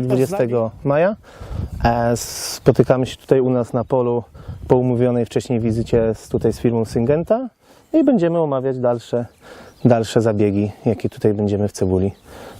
Jesteśmy 20 maja. E, Spotykamy się tutaj u nas na polu po umówionej wcześniej wizycie z, tutaj z firmą Syngenta i będziemy omawiać dalsze, dalsze zabiegi, jakie tutaj będziemy w cebuli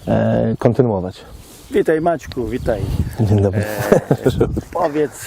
e, kontynuować. Witaj Maćku, witaj. Dzień dobry. Powiedz,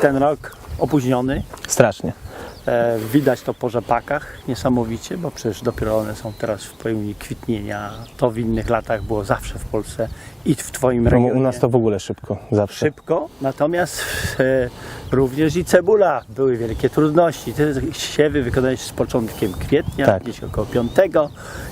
ten rok opóźniony. Strasznie. E, widać to po rzepakach niesamowicie, bo przecież dopiero one są teraz w pełni kwitnienia. To w innych latach było zawsze w Polsce i w Twoim No, regionie. u nas to w ogóle szybko, zawsze. szybko, natomiast e, również i cebula były wielkie trudności. Te siewy wykonałeś z początkiem kwietnia, Tak. gdzieś około 5.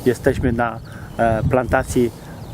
Jesteśmy na e, plantacji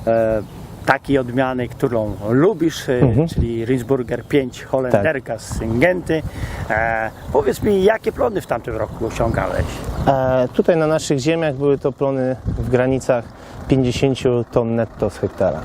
e, takiej odmiany, którą lubisz, e, Mhm. czyli Rinsburger 5 Holenderka z Syngenty. E, powiedz mi, jakie plony w tamtym roku osiągałeś? E, tutaj na naszych ziemiach były to plony w granicach 50 ton netto z hektara.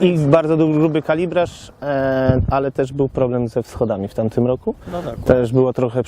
I bardzo gruby kalibraż, e, ale też był problem ze wschodami w tamtym roku. No tak. Też było trochę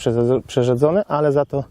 przerzedzone, ale za to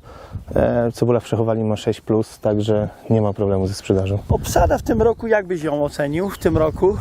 e, cebula w przechowali ma 6, także nie ma problemu ze sprzedażą. Obsada w tym roku, jak byś ją ocenił w tym roku?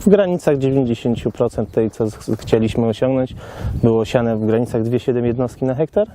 W granicach 90% tej, co chcieliśmy osiągnąć, było siane w granicach 2,7 jednostki na hektar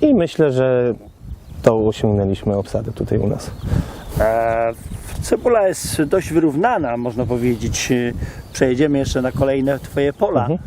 i myślę, że to osiągnęliśmy obsadę tutaj u nas. E, Cebula jest dość wyrównana, można powiedzieć. Przejedziemy jeszcze na kolejne Twoje pola. Mhm.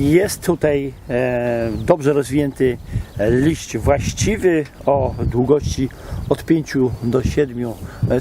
Jest tutaj e, dobrze rozwinięty liść właściwy o długości od 5 do 7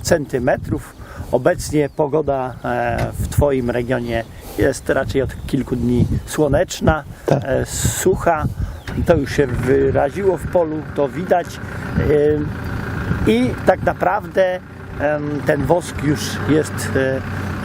centymetrów. Obecnie pogoda e, w Twoim regionie jest raczej od kilku dni słoneczna, Tak. e, sucha. To już się wyraziło w polu, to widać. I tak naprawdę ten wosk już jest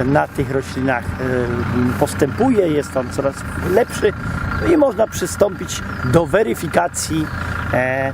na tych roślinach postępuje, jest on coraz lepszy i można przystąpić do weryfikacji e,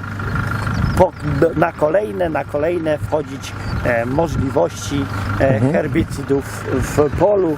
na kolejne, na kolejne wchodzić e, możliwości e, herbicydów w polu.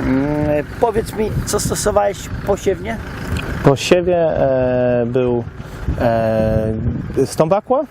Mm, powiedz mi, co stosowałeś posiewnie? Po siewie e, był e, stąbakła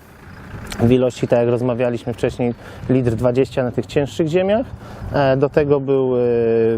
w ilości, tak jak rozmawialiśmy wcześniej, litr 20 na tych cięższych ziemiach. E, do tego był e,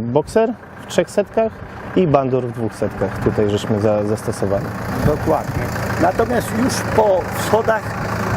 bokser w trzech setkach i bandur w dwóch setkach. Tutaj żeśmy za, zastosowali. Dokładnie. Natomiast już po wschodach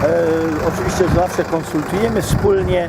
e, oczywiście zawsze konsultujemy wspólnie,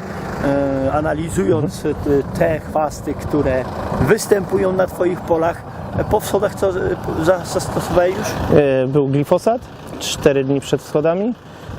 e, analizując e, te chwasty, które występują na Twoich polach. E, Po wschodach co za- zastosowałeś już? Był glifosat 4 dni przed wschodami.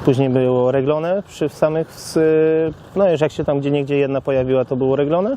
Później było reglone przy samych, no już jak się tam gdzie niegdzie jedna pojawiła, to było reglone.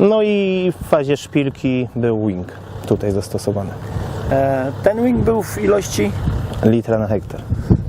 No i w fazie szpilki był wing tutaj zastosowany. E, Ten wing był w ilości Litra na hektar.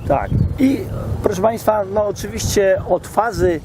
Tak. I proszę Państwa, no oczywiście od fazy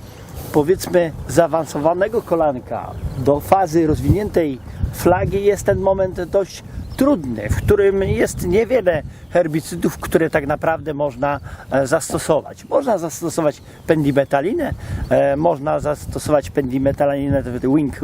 powiedzmy zaawansowanego kolanka do fazy rozwiniętej flagi jest ten moment dość trudny, w którym jest niewiele herbicydów, które tak naprawdę można e, zastosować. Można zastosować pendimetalinę, e, można zastosować pendimetalinę wing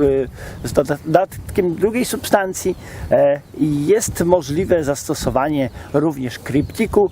e, z dodatkiem drugiej substancji jest możliwe zastosowanie również kryptiku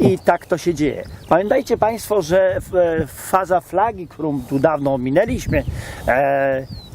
i tak to się dzieje. Pamiętajcie Państwo, że faza flagi, którą tu dawno ominęliśmy,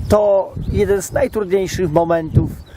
to jeden z najtrudniejszych momentów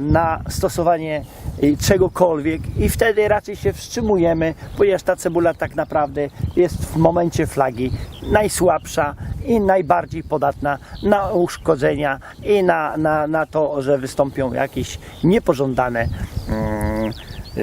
na stosowanie e, czegokolwiek i wtedy raczej się wstrzymujemy, ponieważ ta cebula tak naprawdę jest w momencie flagi najsłabsza i najbardziej podatna na uszkodzenia i na, na, na to, że wystąpią jakieś niepożądane mm, y,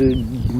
y,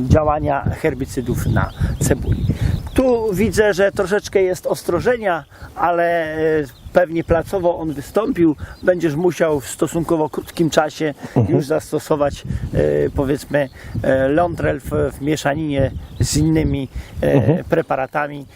działania herbicydów na cebuli. Tu widzę, że troszeczkę jest ostrożenia, ale y, pewnie placowo on wystąpił. Będziesz musiał w stosunkowo krótkim czasie już zastosować y, powiedzmy y, Londrel w, mieszaninie z innymi y, preparatami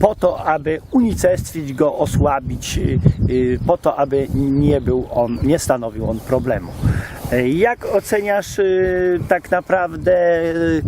po to, aby unicestwić go, osłabić, po to, aby nie był on, nie stanowił on problemu. Jak oceniasz tak naprawdę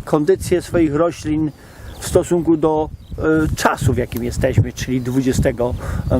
kondycję swoich roślin w stosunku do y, czasu, w jakim jesteśmy, czyli 20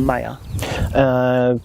maja? E,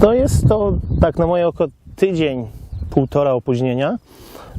no jest to tak na moje oko tydzień, półtora opóźnienia.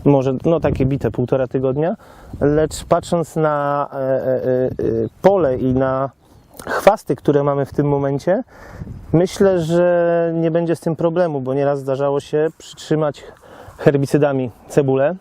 Może no takie bite półtora tygodnia, lecz patrząc na e, e, e, pole i na chwasty, które mamy w tym momencie, myślę, że nie będzie z tym problemu, bo nieraz zdarzało się przytrzymać herbicydami cebulę,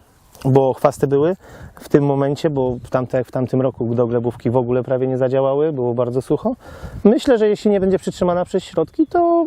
bo chwasty były w tym momencie, bo w, tamte, w tamtym roku do glebówki w ogóle prawie nie zadziałały, było bardzo sucho. Myślę, że jeśli nie będzie przytrzymana przez środki, to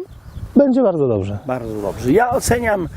będzie bardzo dobrze. Bardzo dobrze. Ja oceniam, y,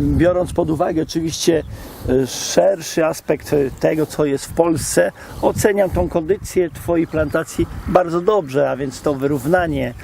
biorąc pod uwagę oczywiście y, szerszy aspekt tego, co jest w Polsce, oceniam tą kondycję Twojej plantacji bardzo dobrze, a więc to wyrównanie,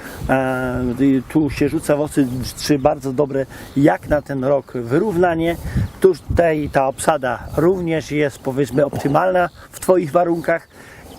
y, tu się rzuca w oczy trzy bardzo dobre, jak na ten rok wyrównanie. Tutaj ta obsada również jest powiedzmy optymalna w Twoich warunkach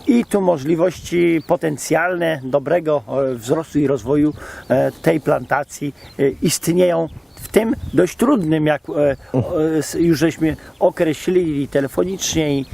i tu możliwości potencjalne dobrego e, wzrostu i rozwoju e, tej plantacji e, istnieją w tym dość trudnym, jak już żeśmy określili telefonicznie i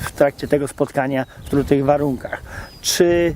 w trakcie tego spotkania w trudnych warunkach. Czy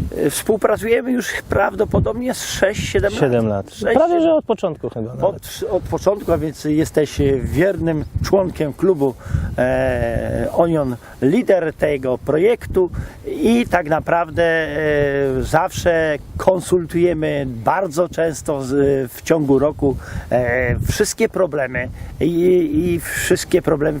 współpracujemy już prawdopodobnie z 6-7 lat? 7 lat. Prawie, że od początku chyba. Od, od początku, a więc jesteś wiernym członkiem klubu e, Onion, lider tego projektu i tak naprawdę e, zawsze konsultujemy bardzo często z, w ciągu roku e, wszystkie problemy i, i wszystkie problemy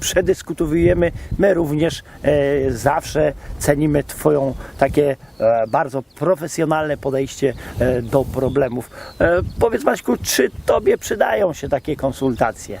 przedyskutujemy. My również e, zawsze cenimy Twoją takie e, bardzo profesjonalne podejście e, do problemów. E, powiedz Maćku, czy Tobie przydają się takie konsultacje?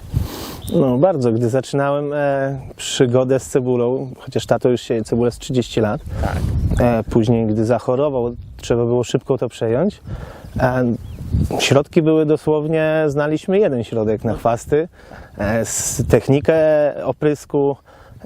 No bardzo, gdy zaczynałem e, przygodę z cebulą, chociaż tato już sieje cebulę z 30 lat, Tak. e, później gdy zachorował, trzeba było szybko to przejąć. E, środki były dosłownie, znaliśmy jeden środek na chwasty, e, z technikę oprysku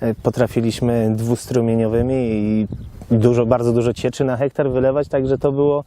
e, potrafiliśmy dwustrumieniowymi i dużo, bardzo dużo cieczy na hektar wylewać, także to było,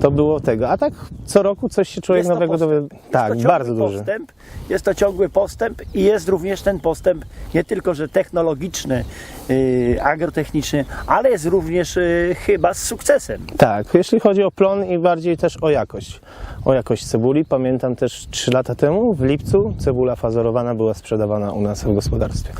to było tego. A tak co roku coś się człowiek nowego dowie. Tak, bardzo duży. Postęp, jest to ciągły postęp i jest również ten postęp nie tylko, że technologiczny, yy, agrotechniczny, ale jest również yy, chyba z sukcesem. Tak, jeśli chodzi o plon i bardziej też o jakość. O jakość cebuli. Pamiętam też 3 lata temu, w lipcu, cebula fazorowana była sprzedawana u nas w gospodarstwie.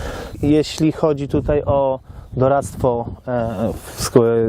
Jeśli chodzi tutaj o doradztwo e,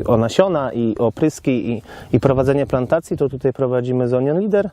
o nasiona i o pryski i, i prowadzenie plantacji, to tutaj prowadzimy z Onion Leader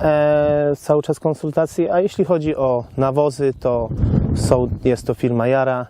e, cały czas konsultacje, a jeśli chodzi o nawozy, to są, jest to firma Jara,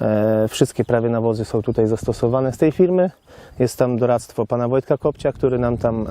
E, Wszystkie prawie nawozy są tutaj zastosowane z tej firmy. Jest tam doradztwo pana Wojtka Kopcia, który nam tam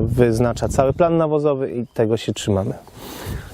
wyznacza cały plan nawozowy i tego się trzymamy.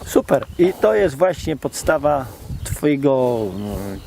Super. I to jest właśnie podstawa Twojego mm,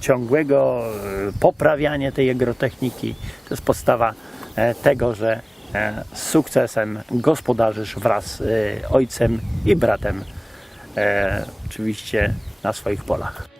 ciągłego e, poprawiania tej agrotechniki. To jest podstawa e, tego, że e, z sukcesem gospodarzysz wraz z ojcem i bratem, oczywiście na swoich polach.